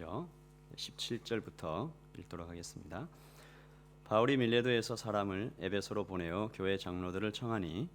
말씀이죠. 17절부터 읽도록 하겠습니다. 바울이 밀레도에서 사람을 에베소로 보내어 교회 장로들을 청하니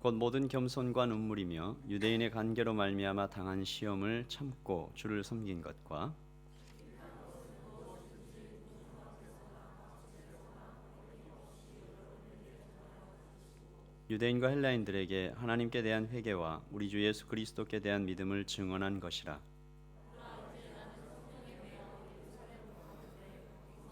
곧 모든 겸손과 눈물이며 유대인의 관계로 말미암아 당한 시험을 참고 주를 섬긴 것과 유대인과 헬라인들에게 하나님께 대한 회개와 우리 주 예수 그리스도께 대한 믿음을 증언한 것이라.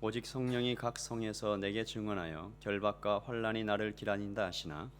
오직 성령이 각 성에서 내게 증언하여 결박과 환란이 나를 기다린다 하시나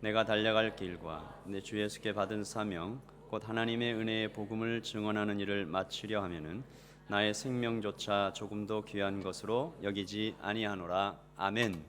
내가 달려갈 길과 내 주 예수께 받은 사명 곧 하나님의 은혜의 복음을 증언하는 일을 마치려 하면은 나의 생명조차 조금도 귀한 것으로 여기지 아니하노라 아멘.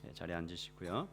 네, 자리에 앉으시고요.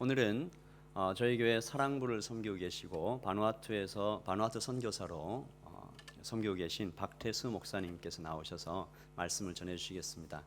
오늘은 어, 저희 교회 사랑부를 섬기고 계시고 바누아투에서 바누아투 선교사로 어, 섬기고 계신 박태수 목사님께서 나오셔서 말씀을 전해주시겠습니다.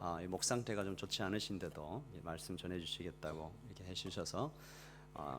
어, 이목 상태가 좀 좋지 않으신데도 이 말씀 전해주시겠다고 이렇게 해주셔서 어,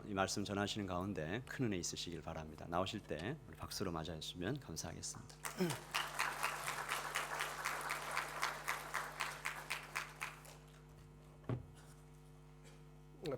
이 말씀 전하시는 가운데 큰 은혜 있으시길 바랍니다. 나오실 때 우리 박수로 맞이해 주시면 감사하겠습니다.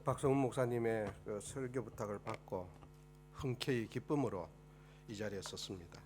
박성훈 목사님의 그 설교 부탁을 받고 흔쾌히 기쁨으로 이 자리에 섰습니다.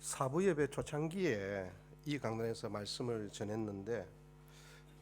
사부 예배 초창기에 이 강단에서 말씀을 전했는데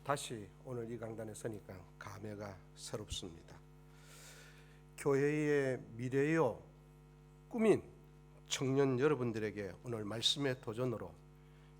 다시 오늘 이 강단에 서니까 감회가 새롭습니다. 교회의 미래요 꿈인 청년 여러분들에게 오늘 말씀의 도전으로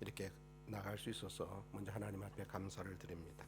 이렇게 나갈 수 있어서 먼저 하나님 앞에 감사를 드립니다.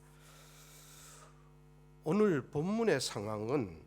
오늘 본문의 상황은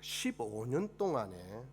15년 동안에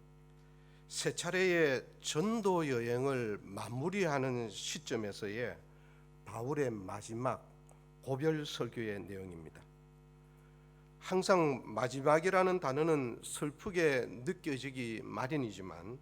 세 차례의 전도 여행을 마무리하는 시점에서의 바울의 마지막 고별 설교의 내용입니다. 항상 마지막이라는 단어는 슬프게 느껴지기 마련이지만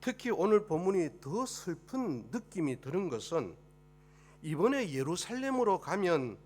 특히 오늘 본문이 더 슬픈 느낌이 드는 것은 이번에 예루살렘으로 가면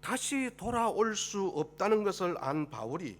다시 돌아올 수 없다는 것을 안 바울이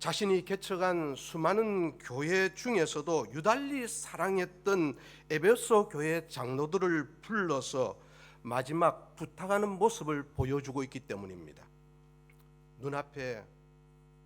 자신이 개척한 수많은 교회 중에서도 유달리 사랑했던 에베소 교회 장로들을 불러서 마지막 부탁하는 모습을 보여주고 있기 때문입니다. 눈앞에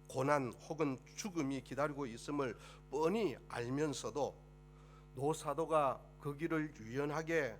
고난 혹은 죽음이 기다리고 있음을 뻔히 알면서도 노사도가 그 길을 유연하게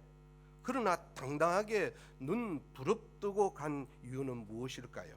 그러나 당당하게 눈 부릅뜨고 간 이유는 무엇일까요?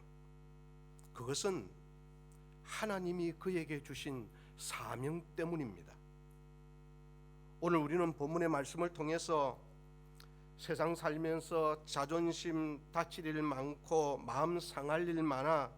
그것은 하나님이 그에게 주신 사명 때문입니다. 오늘 우리는 본문의 말씀을 통해서 세상 살면서 자존심 다칠 일 많고 마음 상할 일 많아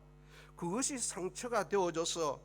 그것이 상처가 되어져서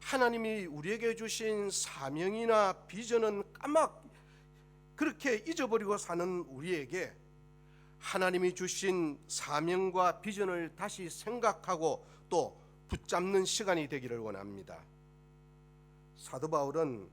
하나님이 우리에게 주신 사명이나 비전은 까맣 그렇게 잊어버리고 사는 우리에게 하나님이 주신 사명과 비전을 다시 생각하고 또 붙잡는 시간이 되기를 원합니다. 사도 바울은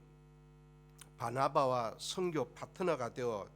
바나바와 선교 파트너가 되어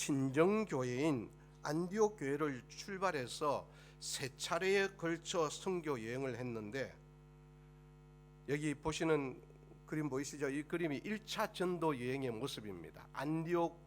친정 교회인 안디옥 교회를 출발해서 세 차례에 걸쳐 선교 여행을 했는데 여기 보시는 그림 보이시죠? 이 그림이 1차 전도 여행의 모습입니다. 안디옥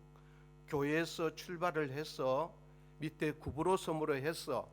교회에서 출발을 해서 밑에 구브로 섬으로 해서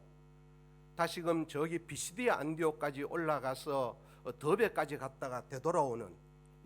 다시금 저기 비시디아 안디옥까지 올라가서 더베까지 갔다가 되돌아오는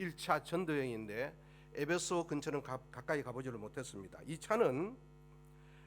1차 전도 여행인데 에베소 근처는 가, 가까이 가보지를 못했습니다. 2차는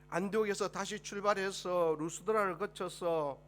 안디옥에서 다시 출발해서 루스드라를 거쳐서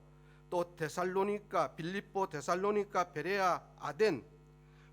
또 데살로니카, 빌립보, 데살로니카, 베레아, 아덴,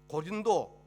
고린도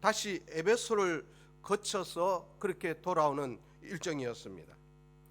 다시 에베소를 거쳐서 그렇게 돌아오는 일정이었습니다.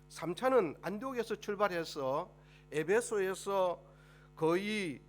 3차는 안디옥에서 출발해서 에베소에서 거의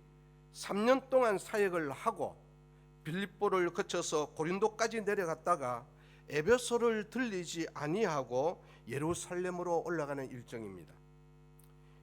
3년 동안 사역을 하고 빌립보를 거쳐서 고린도까지 내려갔다가 에베소를 들리지 아니하고 예루살렘으로 올라가는 일정입니다.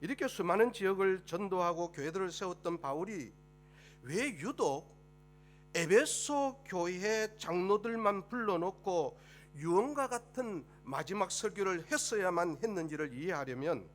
이렇게 수많은 지역을 전도하고 교회들을 세웠던 바울이 왜 유독 에베소 교회 장로들만 불러놓고 유언과 같은 마지막 설교를 했어야만 했는지를 이해하려면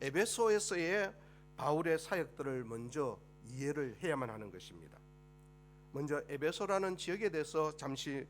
에베소에서의 바울의 사역들을 먼저 이해를 해야만 하는 것입니다. 먼저 에베소라는 지역에 대해서 잠시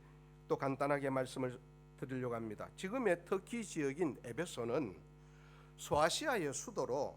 또 간단하게 말씀을 드리려고 합니다. 지금의 터키 지역인 에베소는 소아시아의 수도로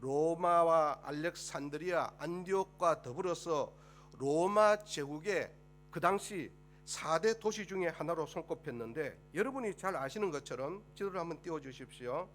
로마와 알렉산드리아, 안디옥과 더불어서 로마 제국의 그 당시 4대 도시 중에 하나로 손꼽혔는데 여러분이 잘 아시는 것처럼 지도를 한번 띄워 주십시오.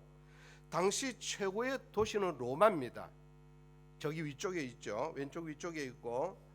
당시 최고의 도시는 로마입니다. 저기 위쪽에 있죠. 왼쪽 위쪽에 있고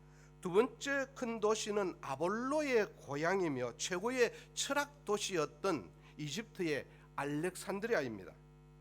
두 번째 큰 도시는 아볼로의 고향이며 최고의 철학 도시였던 이집트의 알렉산드리아입니다.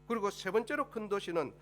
그리고 세 번째로 큰 도시는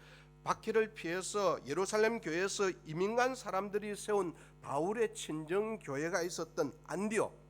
박해를 피해서 예루살렘 교회에서 이민 간 사람들이 세운 바울의 친정 교회가 있었던 안디옥.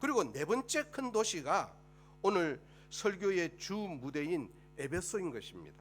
그리고 네 번째 큰 도시가 오늘 설교의 주 무대인 에베소인 것입니다.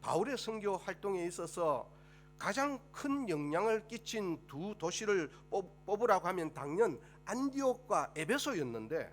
바울의 선교 활동에 있어서 가장 큰 영향을 끼친 두 도시를 뽑- 뽑으라고 하면 당연 안디옥과 에베소였는데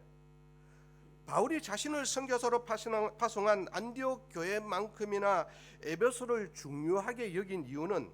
바울이 자신을 선교사로 파송한 안디옥 교회만큼이나 에베소를 중요하게 여긴 이유는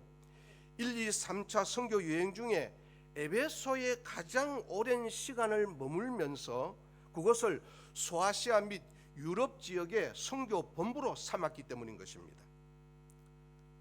1, 2, 3차 선교 여행 중에 에베소에 가장 오랜 시간을 머물면서 그것을 소아시아 및 유럽 지역의 선교 본부로 삼았기 때문인 것입니다.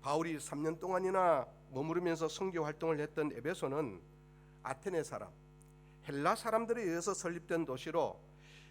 바울이 3년 동안이나 머무르면서 선교 활동을 했던 에베소는 아테네 사람, 헬라 사람들에 의해서 설립된 도시로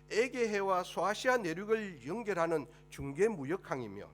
에게해와 소아시아 내륙을 연결하는 중개 무역 항이며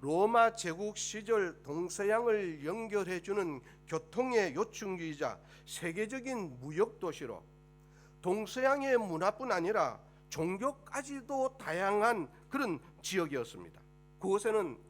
로마 제국 시절 동서양을 연결해 주는 교통의 요충지이자 세계적인 무역 도시로 동서양의 문화뿐 아니라 종교까지도 다양한 그런 지역이었습니다. 그곳에는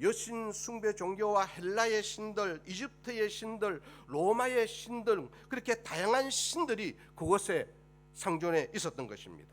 여신 숭배 종교와 헬라의 신들, 이집트의 신들, 로마의 신들 그렇게 다양한 신들이 그곳에 상존해 있었던 것입니다.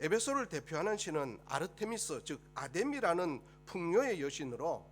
에베소를 대표하는 신은 아르테미스 즉 아데미라는 풍요의 여신으로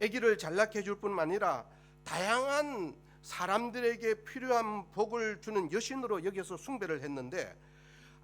아기를 잘나게 해줄 뿐만 아니라 다양한 사람들에게 필요한 복을 주는 여신으로 여기서 숭배를 했는데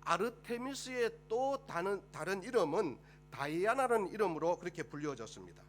아르테미스의 또 다른 다른 이름은 다이아나라는 이름으로 그렇게 불려졌습니다.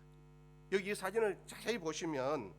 여기 사진을 자세히 보시면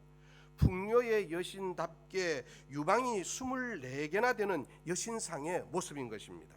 풍요의 여신답게 유방이 24개나 되는 여신상의 모습인 것입니다.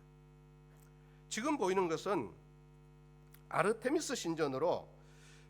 지금 보이는 것은 아르테미스 신전으로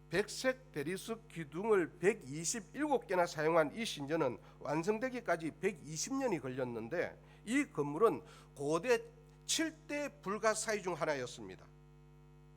백색 베리스 기둥을 127개나 사용한 이 신전은 완성되기까지 120년이 걸렸는데 이 건물은 고대 7대 불가사의 중 하나였습니다.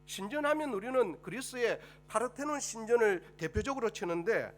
신전하면 우리는 그리스의 파르테논 신전을 대표적으로 치는데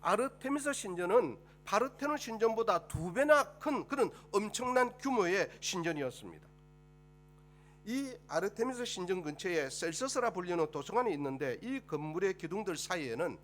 아르테미스 신전은 파르테논 신전보다 두 배나 큰 그런 엄청난 규모의 신전이었습니다. 이 아르테미스 신전 근처에 셀서스라 불리는 도서관이 있는데 이 건물의 기둥들 사이에는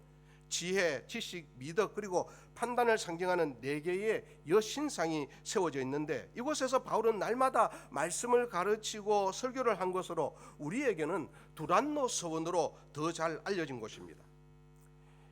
지혜, 지식, 미덕 그리고 판단을 상징하는 네 개의 여신상이 세워져 있는데 이곳에서 바울은 날마다 말씀을 가르치고 설교를 한 것으로 우리에게는 두란노 서원으로 더 잘 알려진 곳입니다.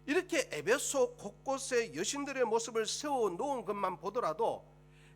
이렇게 에베소 곳곳에 여신들의 모습을 세워 놓은 것만 보더라도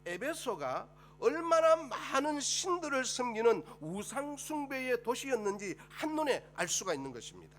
에베소가 얼마나 많은 신들을 섬기는 우상 숭배의 도시였는지 한눈에 알 수가 있는 것입니다.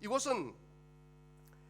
이곳은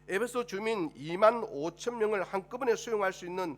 에베소 주민 2만 5천 명을 한꺼번에 수용할 수 있는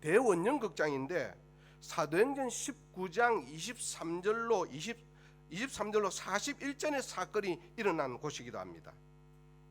대원년 극장인데 사도행전 19장 23절로 20 23절로 41전의 사건이 일어난 곳이기도 합니다.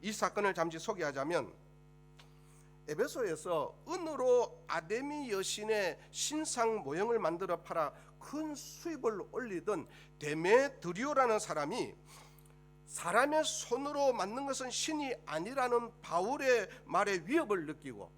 이 사건을 잠시 소개하자면 에베소에서 은으로 아데미 여신의 신상 모형을 만들어 팔아 큰 수입을 올리던 데메드리오라는 사람이 사람의 손으로 만든 것은 신이 아니라는 바울의 말에 위협을 느끼고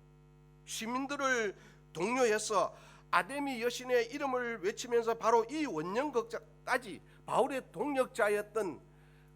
시민들을 독려해서 아데미 여신의 이름을 외치면서 바로 이 원년극자까지 바울의 동력자였던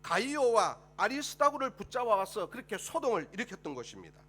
가이오와 아리스타고를 붙잡아와서 그렇게 소동을 일으켰던 것입니다.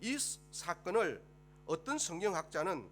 이 사건을 어떤 성경학자는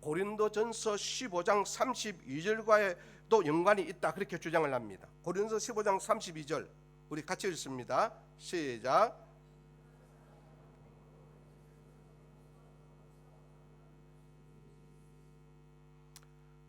고린도전서 15장 32절과의 또 연관이 있다 그렇게 주장을 합니다. 고린도서 15장 32절 우리 같이 읽습니다. 시작.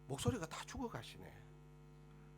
목소리가 다 죽어가시네.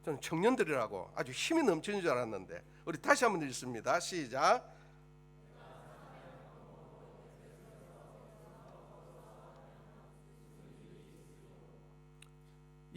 저는 청년들이라고 아주 힘이 넘치는 줄 알았는데 우리 다시 한번 읽습니다. 시작.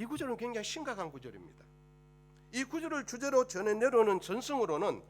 이 구절은 굉장히 심각한 구절입니다. 이 구절을 주제로 전해 내려오는 전승으로는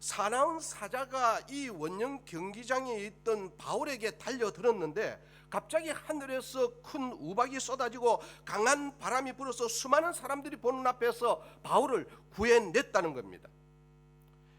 사나운 사자가 이 원형 경기장에 있던 바울에게 달려들었는데 갑자기 하늘에서 큰 우박이 쏟아지고 강한 바람이 불어서 수많은 사람들이 보는 앞에서 바울을 구해냈다는 겁니다.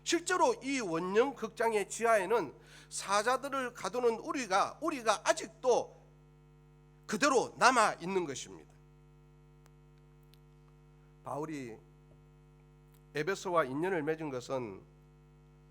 실제로 이 원형 극장의 지하에는 사자들을 가두는 우리가 우리가 아직도 그대로 남아 있는 것입니다. 바울이 에베소와 인연을 맺은 것은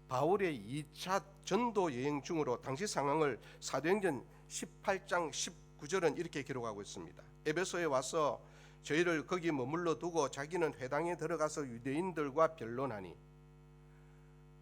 바울의 2차 전도 여행 중으로 당시 상황을 사도행전 18장 19절은 이렇게 기록하고 있습니다. 에베소에 와서 저희를 거기 머물러 두고 자기는 회당에 들어가서 유대인들과 변론하니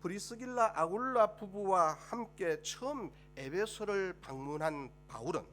브리스길라 아굴라 부부와 함께 처음 에베소를 방문한 바울은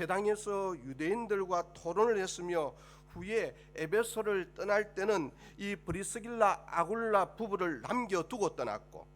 회당에서 유대인들과 토론을 했으며 후에 에베소를 떠날 때는 이 브리스길라 아굴라 부부를 남겨두고 떠났고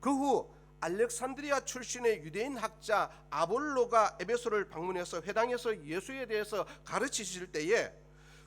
그 후 알렉산드리아 출신의 유대인 학자 아볼로가 에베소를 방문해서 회당에서 예수에 대해서 가르치실 때에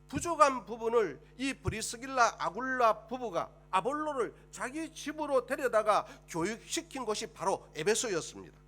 부족한 부분을 이 브리스길라 아굴라 부부가 아볼로를 자기 집으로 데려다가 교육시킨 곳이 바로 에베소였습니다.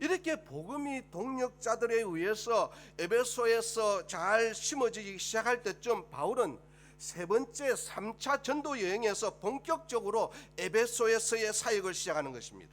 이렇게 복음이 동력자들에 의해서 에베소에서 잘 심어지기 시작할 때쯤 바울은 세 번째 3차 전도 여행에서 본격적으로 에베소에서의 사역을 시작하는 것입니다.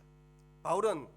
바울은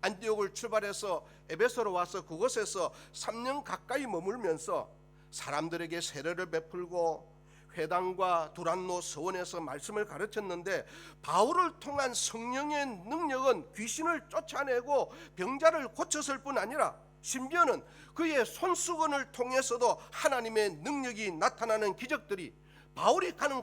안디옥을 출발해서 에베소로 와서 그곳에서 3년 가까이 머물면서 사람들에게 세례를 베풀고 회당과 두란노 서원에서 말씀을 가르쳤는데 바울을 통한 성령의 능력은 귀신을 쫓아내고 병자를 고쳤을 뿐 아니라 심지어는 그의 손수건을 통해서도 하나님의 능력이 나타나는 기적들이 바울이 가는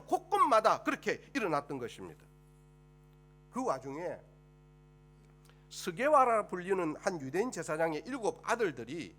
곳곳마다 그렇게 일어났던 것입니다. 그 와중에 스게와라 불리는 한 유대인 제사장의 일곱 아들들이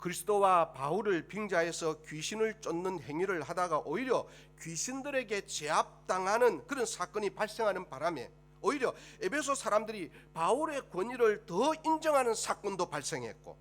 그리스도와 바울을 빙자해서 귀신을 쫓는 행위를 하다가 오히려 귀신들에게 제압당하는 그런 사건이 발생하는 바람에 오히려 에베소 사람들이 바울의 권위를 더 인정하는 사건도 발생했고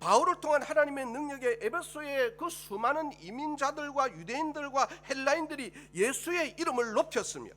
바울을 통한 하나님의 능력에 에베소의 그 수많은 이민자들과 유대인들과 헬라인들이 예수의 이름을 높였으며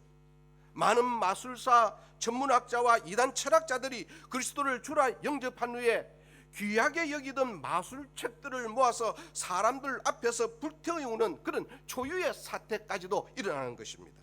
많은 마술사 전문학자와 이단 철학자들이 그리스도를 주라 영접한 후에 귀하게 여기던 마술책들을 모아서 사람들 앞에서 불태우는 그런 초유의 사태까지도 일어나는 것입니다.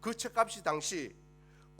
그 책값이 당시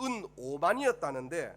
은 5만이었다는데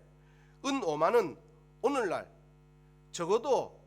은 5만은 오늘날 적어도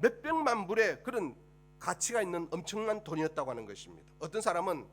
몇백만 불의 그런 가치가 있는 엄청난 돈이었다고 하는 것입니다. 어떤 사람은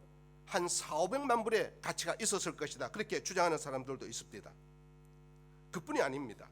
한 4, 500만 불의 가치가 있었을 것이다. 그렇게 주장하는 사람들도 있습니다. 그뿐이 아닙니다.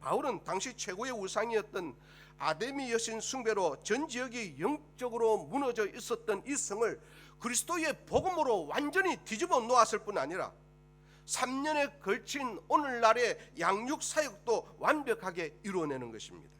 바울은 당시 최고의 우상이었던 아데미 여신 숭배로 전 지역이 영적으로 무너져 있었던 이 성을 그리스도의 복음으로 완전히 뒤집어 놓았을 뿐 아니라 3년에 걸친 오늘날의 양육 사역도 완벽하게 이루어내는 것입니다.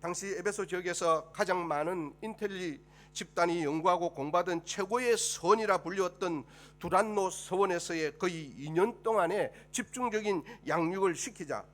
당시 에베소 지역에서 가장 많은 인텔리 집단이 연구하고 공부하던 최고의 서원이라 불렸던 두란노 서원에서의 거의 2년 동안의 집중적인 양육을 시키자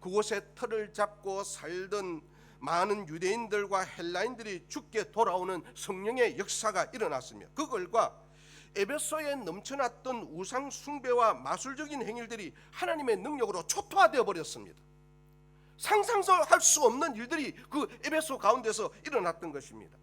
그곳에 터를 잡고 살던 많은 유대인들과 헬라인들이 죽게 돌아오는 성령의 역사가 일어났으며 그걸과 에베소에 넘쳐났던 우상 숭배와 마술적인 행위들이 하나님의 능력으로 초토화되어 버렸습니다. 상상할 수 없는 일들이 그 에베소 가운데서 일어났던 것입니다.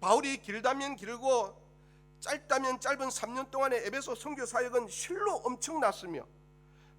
바울이 길다면 길고 짧다면 짧은 3년 동안의 에베소 선교 사역은 실로 엄청났으며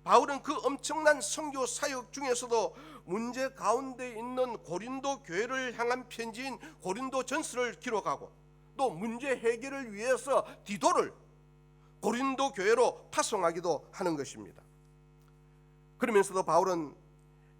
바울은 그 엄청난 선교 사역 중에서도 문제 가운데 있는 고린도 교회를 향한 편지인 고린도 전서를 기록하고 또 문제 해결을 위해서 디도를 고린도 교회로 파송하기도 하는 것입니다. 그러면서도 바울은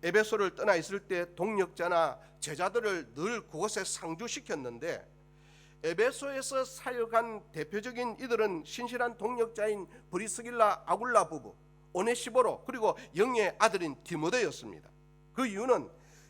에베소를 떠나 있을 때 동력자나 제자들을 늘 그곳에 상주시켰는데 에베소에서 사역한 대표적인 이들은 신실한 동력자인 브리스길라 아굴라 부부 오네시보로 그리고 영의 아들인 디모데였습니다. 그 이유는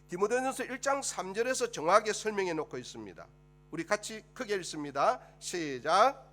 디모데전서 1장 3절에서 정확하게 설명해 놓고 있습니다. 우리 같이 크게 읽습니다. 시작.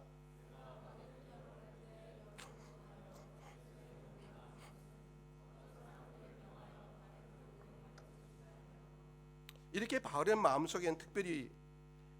이렇게 바울의 마음속에는 특별히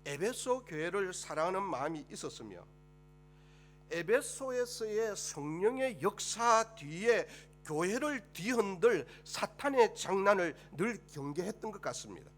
에베소 교회를 사랑하는 마음이 있었으며 에베소에서의 성령의 역사 뒤에 교회를 뒤흔들 사탄의 장난을 늘 경계했던 것 같습니다.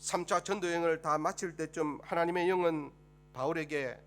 3차 전도 여행을 다 마칠 때쯤 하나님의 영은 바울에게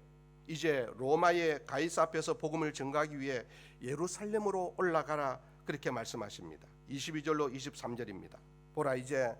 이제 로마의 가이스 앞에서 복음을 전가하기 위해 예루살렘으로 올라가라 그렇게 말씀하십니다. 22절로 23절입니다. 보라 이제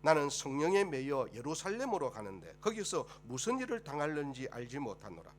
나는 성령에 매여 예루살렘으로 가는데 거기서 무슨 일을 당할는지 알지 못하노라.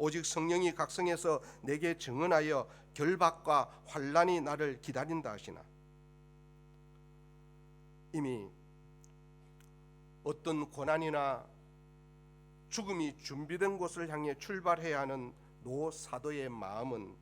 오직 성령이 각성해서 내게 증언하여 결박과 환란이 나를 기다린다 하시나. 이미 어떤 고난이나 죽음이 준비된 곳을 향해 출발해야 하는 노 사도의 마음은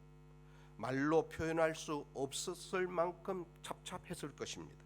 말로 표현할 수 없었을 만큼 잡잡했을 것입니다.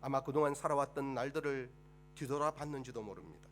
아마 그동안 살아왔던 날들을 뒤돌아 봤는지도 모릅니다.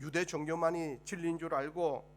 유대 종교만이 진리인 줄 알고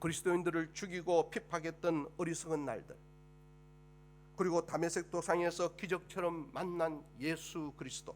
그리스도인들을 죽이고 핍박했던 어리석은 날들. 그리고 다메섹 도상에서 기적처럼 만난 예수 그리스도.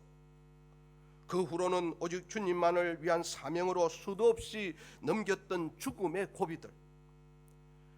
그 후로는 오직 주님만을 위한 사명으로 수도 없이 넘겼던 죽음의 고비들.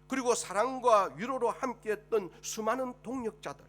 그리고 사랑과 위로로 함께했던 수많은 동력자들.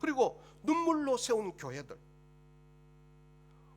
그리고 눈물로 세운 교회들.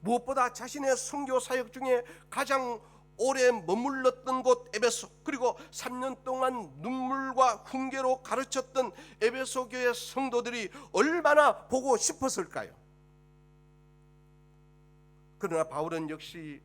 무엇보다 자신의 선교 사역 중에 가장 오래 머물렀던 곳 에베소 그리고 3년 동안 눈물과 훈계로 가르쳤던 에베소 교회 성도들이 얼마나 보고 싶었을까요? 그러나 바울은 역시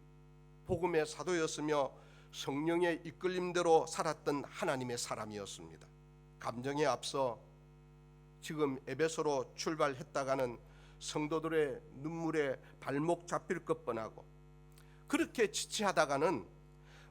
복음의 사도였으며 성령의 이끌림대로 살았던 하나님의 사람이었습니다. 감정에 앞서 지금 에베소로 출발했다가는 성도들의 눈물에 발목 잡힐 것 뻔하고 그렇게 지체하다가는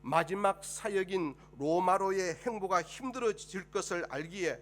마지막 사역인 로마로의 행보가 힘들어질 것을 알기에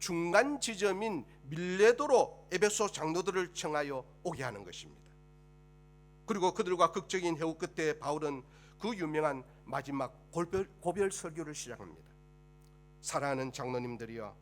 중간 지점인 밀레도로 에베소 장로들을 청하여 오게 하는 것입니다. 그리고 그들과 극적인 회우 끝에 바울은 그 유명한 마지막 고별, 고별 설교를 시작합니다. 사랑하는 장로님들이여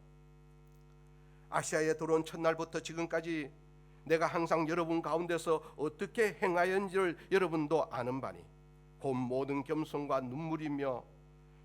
아시아에 들어온 첫날부터 지금까지 내가 항상 여러분 가운데서 어떻게 행하였는지를 여러분도 아는 바니 곧 모든 겸손과 눈물이며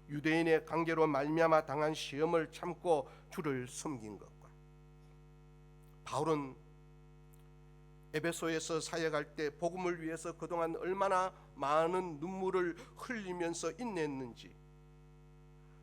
유대인의 관계로 말미암아 당한 시험을 참고 주를 섬긴 것과 바울은 에베소에서 사역할 때 복음을 위해서 그동안 얼마나 많은 눈물을 흘리면서 인내했는지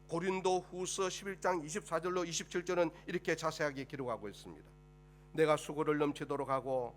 고린도 후서 11장 24절로 27절은 이렇게 자세하게 기록하고 있습니다. 내가 수고를 넘치도록 하고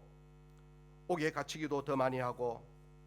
옥에 갇히기도 더 많이 하고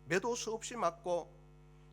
매도 수없이 맞고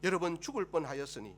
여러 번 죽을 뻔하였으니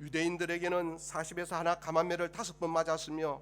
유대인들에게는 40에서 하나 감한매를 다섯 번 맞았으며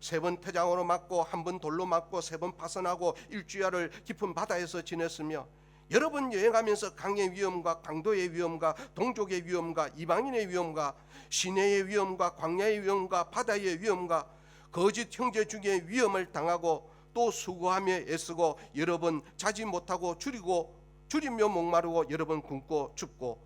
세 번 태장으로 맞고 한 번 돌로 맞고 세 번 파선하고 일주야를 깊은 바다에서 지냈으며 여러 번 여행하면서 강의 위험과 강도의 위험과 동족의 위험과 이방인의 위험과 시내의 위험과 광야의 위험과 바다의 위험과 거짓 형제 중에 위험을 당하고 또 수고하며 애쓰고 여러 번 자지 못하고 줄이고 줄이며 목마르고 여러 번 굶고 춥고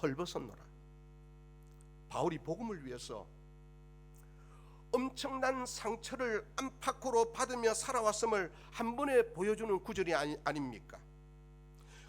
헐벗었노라. 바울이 복음을 위해서 엄청난 상처를 안팎으로 받으며 살아왔음을 한 번에 보여주는 구절이 아니, 아닙니까?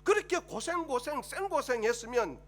그렇게 고생 고생 생고생했으면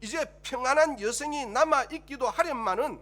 이제 평안한 여생이 남아 있기도 하련만은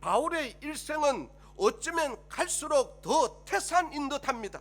바울의 일생은 어쩌면 갈수록 더 태산인 듯합니다.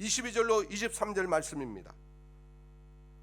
22절로 23절 말씀입니다.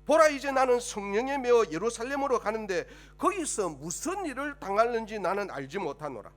보라 이제 나는 성령에 매어 예루살렘으로 가는데 거기서 무슨 일을 당하는지 나는 알지 못하노라.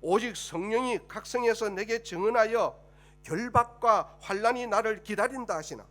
오직 성령이 각성해서 내게 증언하여 결박과 환란이 나를 기다린다 하시나.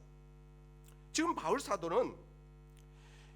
지금 바울 사도는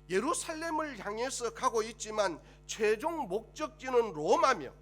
예루살렘을 향해서 가고 있지만 최종 목적지는 로마며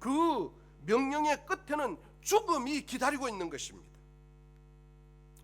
그 명령의 끝에는 죽음이 기다리고 있는 것입니다.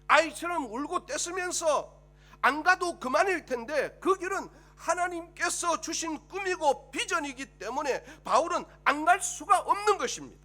아이처럼 울고 떼쓰면서 안 가도 그만일 텐데 그 길은 하나님께서 주신 꿈이고 비전이기 때문에 바울은 안 갈 수가 없는 것입니다.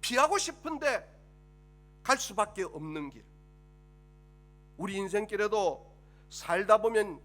피하고 싶은데 갈 수밖에 없는 길. 우리 인생길에도 살다 보면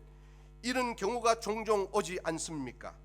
이런 경우가 종종 오지 않습니까?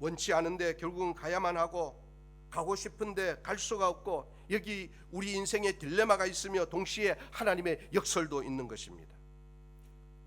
원치 않은데 결국은 가야만 하고 가고 싶은데 갈 수가 없고 여기 우리 인생의 딜레마가 있으며 동시에 하나님의 역설도 있는 것입니다.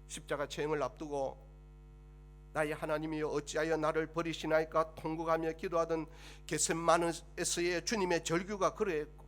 십자가 체행을 앞두고 나의 하나님이여 어찌하여 나를 버리시나이까 통곡하며 기도하던 게셋마네에서의 주님의 절규가 그러했고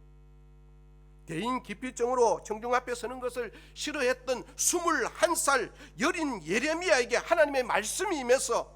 대인 기피증으로 청중 앞에 서는 것을 싫어했던 21살 여린 예레미야에게 하나님의 말씀이 임해서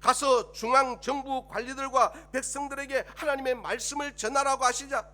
가서 중앙 정부 관리들과 백성들에게 하나님의 말씀을 전하라고 하시자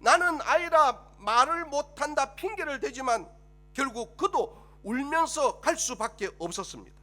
나는 아이라 말을 못한다 핑계를 대지만 결국 그도 울면서 갈 수밖에 없었습니다.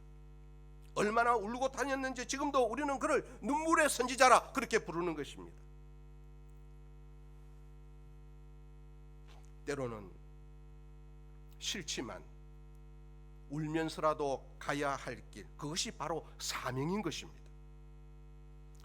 얼마나 울고 다녔는지 지금도 우리는 그를 눈물의 선지자라 그렇게 부르는 것입니다. 때로는 싫지만 울면서라도 가야 할 길, 그것이 바로 사명인 것입니다.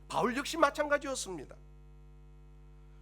바울 역시 마찬가지였습니다.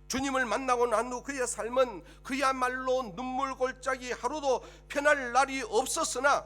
주님을 만나고 난 후 그의 삶은 그야말로 눈물 골짜기 하루도 편할 날이 없었으나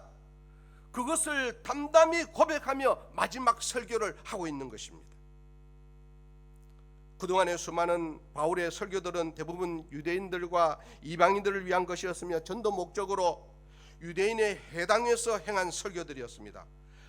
그것을 담담히 고백하며 마지막 설교를 하고 있는 것입니다. 그동안의 수많은 바울의 설교들은 대부분 유대인들과 이방인들을 위한 것이었으며 전도 목적으로 유대인의 해당에서 행한 설교들이었습니다.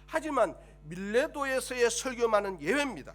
하지만 밀레도에서의 설교만은 예외입니다.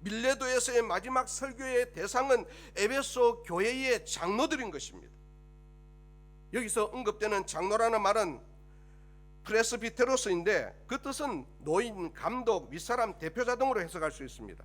밀레도에서의 마지막 설교의 대상은 에베소 교회의 장로들인 것입니다. 여기서 언급되는 장로라는 말은 프레스비테로스인데 그 뜻은 노인, 감독, 윗사람, 대표자 등으로 해석할 수 있습니다.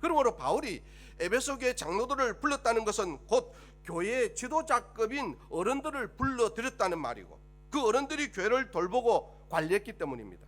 그러므로 바울이 에베소 교회 장로들을 불렀다는 것은 곧 교회의 지도자급인 어른들을 불러들였다는 말이고 그 어른들이 교회를 돌보고 관리했기 때문입니다.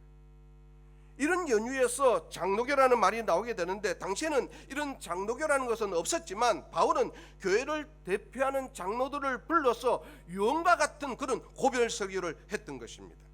이런 연유에서 장로교라는 말이 나오게 되는데 당시에는 이런 장로교라는 것은 없었지만 바울은 교회를 대표하는 장로들을 불러서 유언과 같은 그런 고별 설교를 했던 것입니다.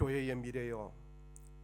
교회의 미래요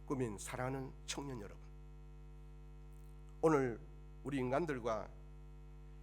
꾸민 사랑하는 청년 여러분 오늘 우리 인간들과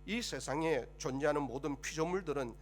이 세상에 존재하는 모든 피조물들은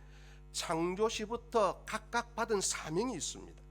창조시부터 각각 받은 사명이 있습니다.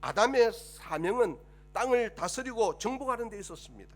아담의 사명은 땅을 다스리고 정복하는 데 있었습니다.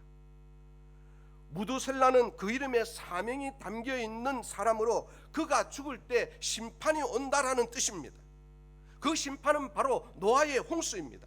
무두셀라는 그 이름에 사명이 담겨 있는 사람으로 그가 죽을 때 심판이 온다라는 뜻입니다. 그 심판은 바로 노아의 홍수입니다.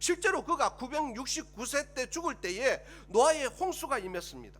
실제로 그가 969세 때 죽을 때에 노아의 홍수가 임했습니다.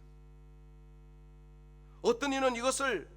어떤 이는 이것을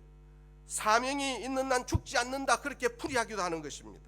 사명이 있는 난 죽지 않는다 그렇게 풀이하기도 하는 것입니다.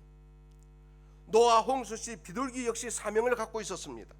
노아 홍수 시 비둘기 역시 사명을 갖고 있었습니다.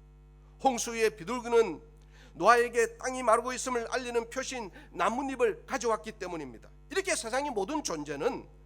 홍수의 비둘기는 노아에게 땅이 마르고 있음을 알리는 표신 나뭇잎을 가져왔기 때문입니다. 이렇게 세상의 모든 존재는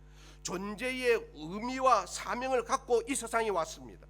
존재의 의미와 사명을 갖고 이 세상에 왔습니다.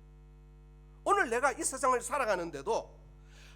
오늘 내가 이 세상을 살아가는데도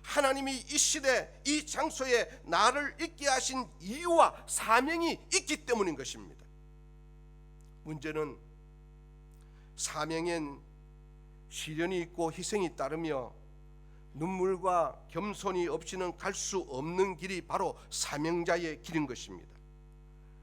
하나님이 이 시대 이 장소에 나를 있게 하신 이유와 사명이 있기 때문인 것입니다. 문제는 사명엔 시련이 있고 희생이 따르며 눈물과 겸손이 없이는 갈 수 없는 길이 바로 사명자의 길인 것입니다.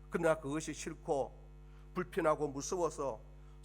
그러나 그것이 싫고 불편하고 무서워서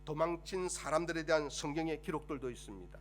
도망친 사람들에 대한 성경의 기록들도 있습니다.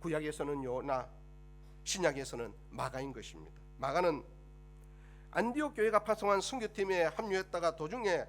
구약에서는 요나, 신약에서는 마가인 것입니다. 마가는 안디옥 교회가 파송한 선교팀에 합류했다가 도중에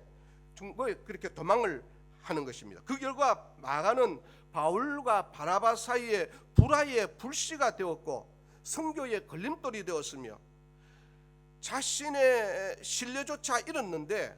중국에 그렇게 도망을 하는 것입니다. 그 결과 마가는 바울과 바나바 사이에 불화의 불씨가 되었고 선교의 걸림돌이 되었으며 자신의 신뢰조차 잃었는데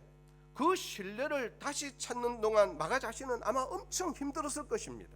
그 신뢰를 다시 찾는 동안 마가 자신은 아마 엄청 힘들었을 것입니다.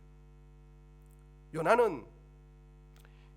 요나는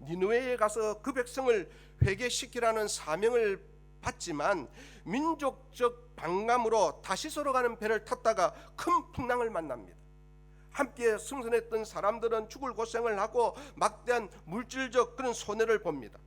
니누에에 가서 그 백성을 회개시키라는 사명을 받지만 민족적 반감으로 다시 서로 가는 배를 탔다가 큰 풍랑을 만납니다. 함께 승선했던 사람들은 죽을 고생을 하고 막대한 물질적 그런 손해를 봅니다.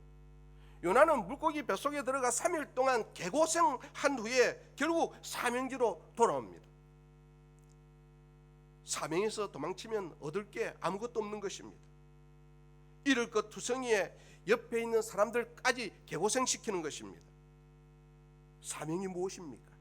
요나는 물고기 뱃속에 들어가 3일 동안 개고생한 후에 결국 사명지로 돌아옵니다. 사명에서 도망치면 얻을 게 아무것도 없는 것입니다. 이를 것 투성이에 옆에 있는 사람들까지 개고생시키는 것입니다. 사명이 무엇입니까?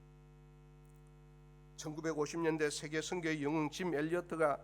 1950년대 세계 선교의 영웅 짐 엘리어트가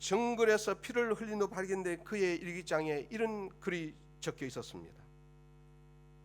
정글에서 피를 흘린 후 발견된 그의 일기장에 이런 글이 적혀 있었습니다.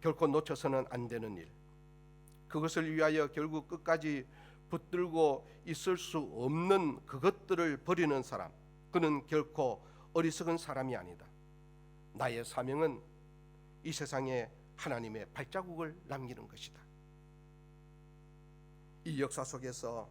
결코 놓쳐서는 안 되는 일. 그것을 위하여 결국 끝까지 붙들고 있을 수 없는 그것들을 버리는 사람. 그는 결코 어리석은 사람이 아니다. 나의 사명은 이 세상에 하나님의 발자국을 남기는 것이다. 이 역사 속에서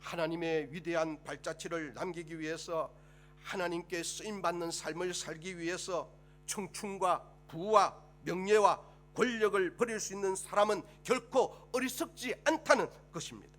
하나님의 위대한 발자취를 남기기 위해서 하나님께 쓰임 받는 삶을 살기 위해서 청춘과 부와 명예와 권력을 버릴 수 있는 사람은 결코 어리석지 않다는 것입니다.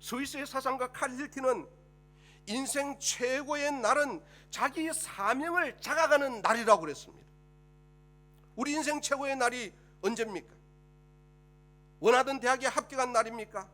스위스의 사상가 칼 힐티는 인생 최고의 날은 자기 사명을 자각하는 날이라고 그랬습니다. 우리 인생 최고의 날이 언제입니까? 원하던 대학에 합격한 날입니까?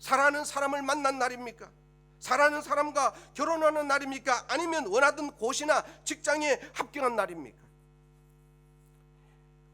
사랑하는 사람을 만난 날입니까? 사랑하는 사람과 결혼하는 날입니까? 아니면 원하던 곳이나 직장에 합격한 날입니까?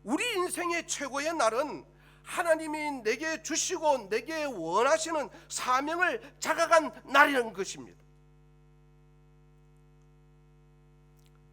우리 인생의 최고의 날은 하나님이 내게 주시고 내게 원하시는 사명을 자각한 날이라는 것입니다.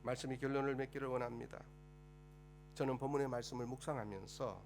말씀이 결론을 맺기를 원합니다. 저는 본문의 말씀을 묵상하면서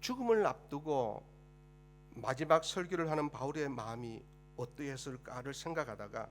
죽음을 앞두고 마지막 설교를 하는 바울의 마음이 어떠했을까를 생각하다가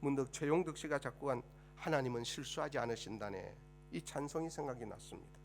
문득 최용덕 씨가 작곡한 하나님은 실수하지 않으신다네 이 찬송이 생각이 났습니다.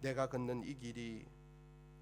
내가 걷는 이 길이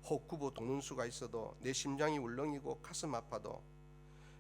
혹구부 도는 수가 있어도 내 심장이 울렁이고 가슴 아파도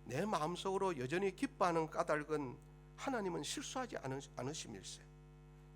내 마음속으로 여전히 기뻐하는 까닭은 하나님은 실수하지 않으, 않으심일세.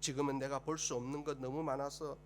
지금은 내가 볼 수 없는 것 너무 많아서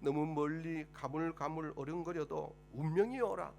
너무 멀리 가물가물 어른거려도 운명이 오라.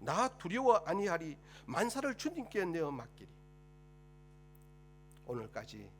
나 두려워 아니하리 만사를 주님께 내어 맡기리. 오늘까지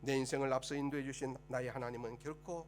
내 인생을 앞서 인도해 주신 나의 하나님은 결코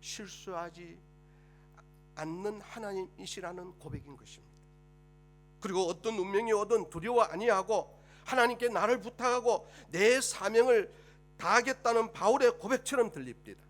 실수하지 않는 하나님이시라는 고백인 것입니다. 그리고 어떤 운명이 오든 두려워 아니하고 하나님께 나를 부탁하고 내 사명을 다하겠다는 바울의 고백처럼 들립니다.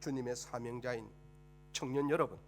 주님의 사명자인 청년 여러분,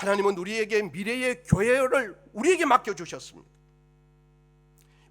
하나님은 우리에게 미래의 교회를 우리에게 맡겨 주셨습니다.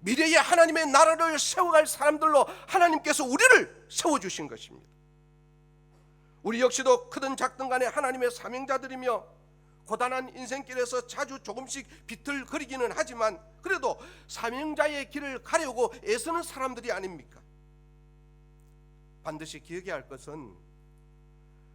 미래의 하나님의 나라를 세워갈 사람들로 하나님께서 우리를 세워 주신 것입니다. 우리 역시도 크든 작든 간에 하나님의 사명자들이며 고단한 인생길에서 자주 조금씩 비틀거리기는 하지만 그래도 사명자의 길을 가려고 애쓰는 사람들이 아닙니까? 반드시 기억해야 할 것은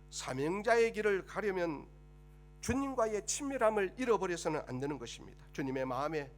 사명자의 길을 가려면 주님과의 친밀함을 잃어버려서는 안 되는 것입니다. 주님의 마음에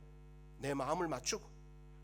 내 마음을 맞추고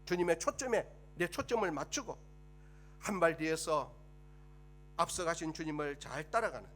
주님의 초점에 내 초점을 맞추고 한 발 뒤에서 앞서가신 주님을 잘 따라가는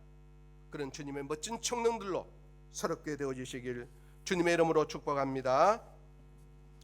그런 주님의 멋진 청년들로 서럽게 되어지시길 주님의 이름으로 축복합니다.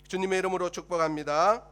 주님의 이름으로 축복합니다.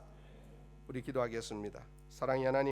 우리 기도하겠습니다. 사랑의 하나님